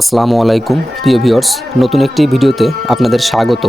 আসসালামু আলাইকুম, প্রিয় ভিউয়ার্স। নতুন একটি ভিডিওতে আপনাদের স্বাগত।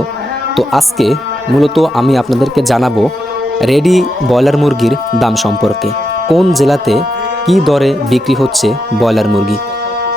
তো আজকে মূলত আমি আপনাদেরকে জানাব রেডি ব্রয়লার মুরগির দাম সম্পর্কে। কোন জেলাতে কি দরে বিক্রি হচ্ছে ব্রয়লার মুরগি?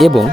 এবং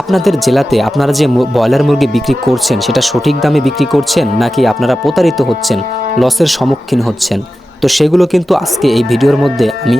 আপনাদের জেলাতে আপনারা যে ব্রয়লার মুরগি বিক্রি করছেন, সেটা সঠিক দামে বিক্রি করছেন, নাকি আপনারা প্রতারিত হচ্ছেন, লসের সম্মুখীন হচ্ছেন? তো সেগুলো কিন্তু আজকে এই ভিডিওর মধ্যে আমি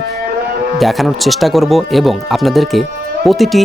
দেখানোর চেষ্টা করব এবং আপনাদেরকে প্রতিটি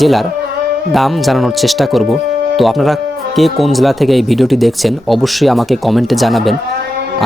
জেলার দাম জানানোর চেষ্টা করব। তো আপনারা কে কোন জেলা থেকে এই ভিডিওটি দেখছেন, অবশ্যই আমাকে কমেন্টে জানাবেন।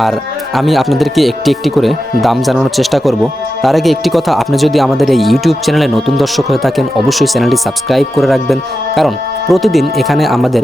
আর আমি আপনাদেরকে একটি একটি করে দাম জানানোর চেষ্টা করব। তার আগে একটি কথা, আপনি যদি আমাদের এই ইউটিউব চ্যানেলে নতুন দর্শক হয়ে থাকেন, অবশ্যই চ্যানেলটি সাবস্ক্রাইব করে রাখবেন। কারণ প্রতিদিন এখানে আমাদের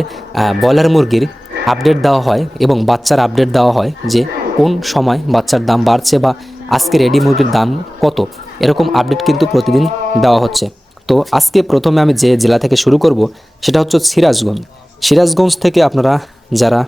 ব্রয়লার মুরগির আপডেট দেওয়া হয় এবং বাচ্চার আপডেট দেওয়া হয় যে কোন সময় বাচ্চার দাম বাড়ছে বা আজকে রেডি মুরগির দাম কত। এরকম আপডেট কিন্তু প্রতিদিন দেওয়া হচ্ছে। তো আজকে প্রথমে আমি যে জেলা থেকে শুরু করব, সেটা হচ্ছে সিরাজগঞ্জ। সিরাজগঞ্জ থেকে আপনারা যারা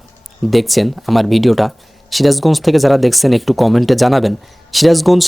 দেখছেন আমার ভিডিওটা, সিরাজগঞ্জ থেকে যারা দেখছেন একটু কমেন্টে জানাবেন। সিরাজগঞ্জ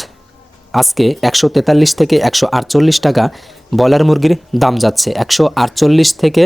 আজকে একশো তেতাল্লিশ থেকে একশো আটচল্লিশ টাকা ব্রয়লার মুরগির দাম যাচ্ছে। একশো আটচল্লিশ থেকে,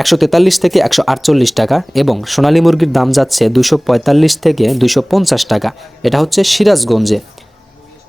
একশো তেতাল্লিশ থেকে একশো আটচল্লিশ টাকা এবং সোনালী মুরগির দাম যাচ্ছে দুশো পঁয়তাল্লিশ থেকে দুশো পঞ্চাশ টাকা। এটা হচ্ছে সিরাজগঞ্জে।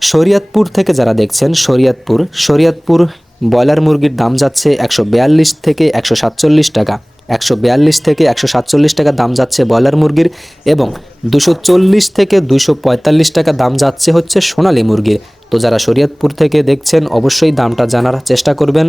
শরিয়াতপুর থেকে যারা দেখছেন, শরিয়াতপুর শরিয়াতপুর ব্রয়লার মুরগির দাম যাচ্ছে একশো বিয়াল্লিশ থেকে একশো সাতচল্লিশ টাকা। একশো বিয়াল্লিশ থেকে একশো সাতচল্লিশ টাকা দাম যাচ্ছে ব্রয়লার মুরগির এবং দুশো চল্লিশ থেকে দুশো পঁয়তাল্লিশ টাকা দাম যাচ্ছে হচ্ছে সোনালী মুরগির। তো যারা শরিয়তপুর থেকে দেখছেন, অবশ্যই দামটা জানার চেষ্টা করবেন।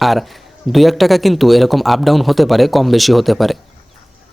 আর দু এক টাকা কিন্তু এরকম আপ ডাউন হতে পারে, কম বেশি হতে পারে।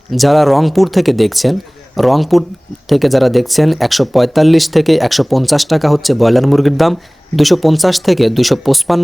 যারা রংপুর থেকে দেখছেন, রংপুর থেকে যারা দেখছেন, একশো পঁয়তাল্লিশ থেকে একশো পঞ্চাশ টাকা হচ্ছে ব্রয়লার মুরগির দাম। দুশো থেকে দুশো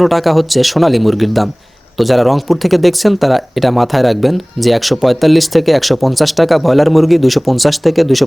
টাকা হচ্ছে সোনালী মুরগির দাম। তো যারা রংপুর থেকে দেখছেন, তারা এটা মাথায় রাখবেন যে একশো পঁয়তাল্লিশ থেকে একশো পঞ্চাশ টাকা ব্রয়লার মুরগি, দুশো থেকে দুশো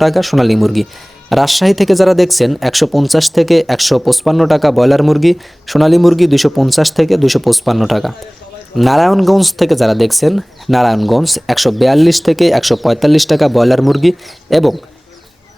টাকা সোনালী মুরগি। রাজশাহী থেকে যারা দেখছেন, একশো পঞ্চাশ থেকে একশো টাকা ব্রয়লার মুরগি, সোনালী মুরগি, দুশো থেকে দুশো টাকা। নারায়ণগঞ্জ থেকে যারা দেখছেন, নারায়ণগঞ্জ একশো বিয়াল্লিশ থেকে একশো পঁয়তাল্লিশ টাকা ব্রয়লার মুরগি এবং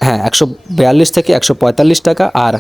হ্যাঁ একশো বিয়াল্লিশ থেকে একশো পঁয়তাল্লিশ টাকা আর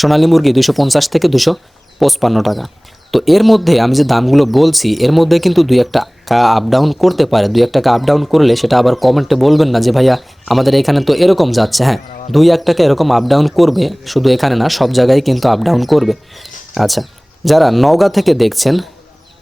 সোনালী মুরগি দুশো পঞ্চাশ থেকে দুশো পঁচপান্ন টাকা। তো এর মধ্যে আমি যে দামগুলো বলছি, এর মধ্যে কিন্তু দুই একটা টাকা আপ ডাউন করতে পারে। দুই এক টাকা আপ ডাউন করলে সেটা আবার কমেন্টে বলবেন না যে, ভাইয়া, আমাদের এখানে তো এরকম যাচ্ছে। হ্যাঁ দুই এক টাকা এরকম আপ ডাউন করবে, শুধু এখানে না, সব জায়গায় কিন্তু আপ ডাউন করবে। আচ্ছা যারা নওগাঁ থেকে দেখছেন,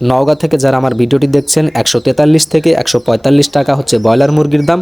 নওগাঁ থেকে যারা আমার ভিডিওটি দেখছেন, একশো তেতাল্লিশ থেকে একশো পঁয়তাল্লিশ টাকা হচ্ছে ব্রয়লার মুরগির দাম,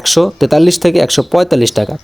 একশো তেতাল্লিশ থেকে একশো পঁয়তাল্লিশ টাকা।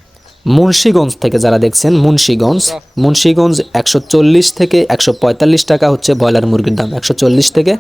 মুন্সীগঞ্জ থেকে যারা দেখছেন, মুন্সীগঞ্জ। মুন্সীগঞ্জ একশো চল্লিশ থেকে একশো পঁয়তাল্লিশ টাকা হচ্ছে ব্রয়লার মুরগির দাম। একশো চল্লিশ থেকে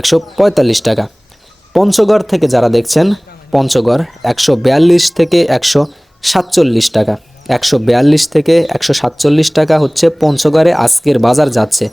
একশো পঁয়তাল্লিশ টাকা। পঞ্চগড় থেকে যারা দেখছেন, পঞ্চগড় একশো বিয়াল্লিশ থেকে একশো সাতচল্লিশ টাকা। একশো বিয়াল্লিশ থেকে একশো সাতচল্লিশ টাকা হচ্ছে পঞ্চগড়ে আজকের বাজার যাচ্ছে।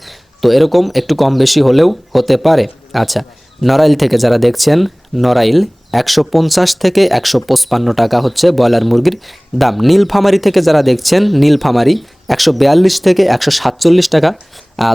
তো এরকম একটু কম বেশি হলেও হতে পারে। আচ্ছা নড়াইল থেকে যারা দেখছেন, নড়াইল একশো পঞ্চাশ থেকে একশো পঁচপান্ন টাকা হচ্ছে ব্রয়লার মুরগির দাম। নীলফামারি থেকে যারা দেখছেন নীলফামারি একশো বিয়াল্লিশ থেকে একশো সাতচল্লিশ টাকা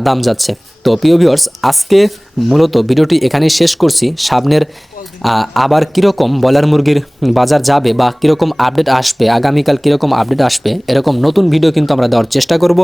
দাম যাচ্ছে। তো প্রিয় ভিউয়ার্স আজকে মূলত ভিডিওটি এখানেই শেষ করছি। সামনের আবার কীরকম ব্রয়লার মুরগির বাজার যাবে বা কীরকম আপডেট আসবে, আগামীকাল কীরকম আপডেট আসবে, এরকম নতুন ভিডিও কিন্তু আমরা দেওয়ার চেষ্টা করব।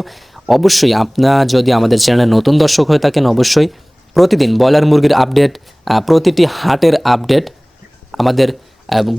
অবশ্যই আপনার যদি আমাদের চ্যানেলে নতুন দর্শক হয়ে থাকেন, অবশ্যই প্রতিদিন ব্রয়লার মুরগির আপডেট প্রতিটি হাটের আপডেট আমাদের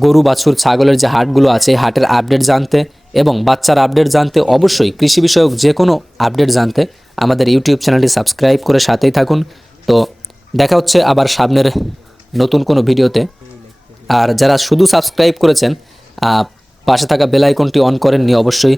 গরু, বাছুর, ছাগলের যে হাটগুলো আছে হাটের আপডেট জানতে এবং বাচ্চার আপডেট জানতে অবশ্যই কৃষি বিষয়ক যে কোনো আপডেট জানতে আমাদের ইউটিউব চ্যানেলটি সাবস্ক্রাইব করে সাথেই থাকুন। তো দেখা হচ্ছে আবার সামনের নতুন কোনো ভিডিওতে। আর যারা শুধু সাবস্ক্রাইব করেছেন পাশে থাকা বেল আইকনটি অন করেননি অবশ্যই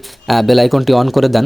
বেল আইকনটি অন করে দেন।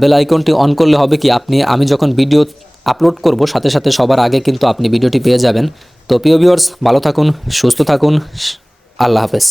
বেল আইকনটি অন করলে হবে কি, আপনি, আমি যখন ভিডিও আপলোড করব, সাথে সাথে সবার আগে কিন্তু আপনি ভিডিওটি পেয়ে যাবেন। তো প্রিয় ভিউয়ার্স ভালো থাকুন সুস্থ থাকুন আল্লাহ হাফেজ।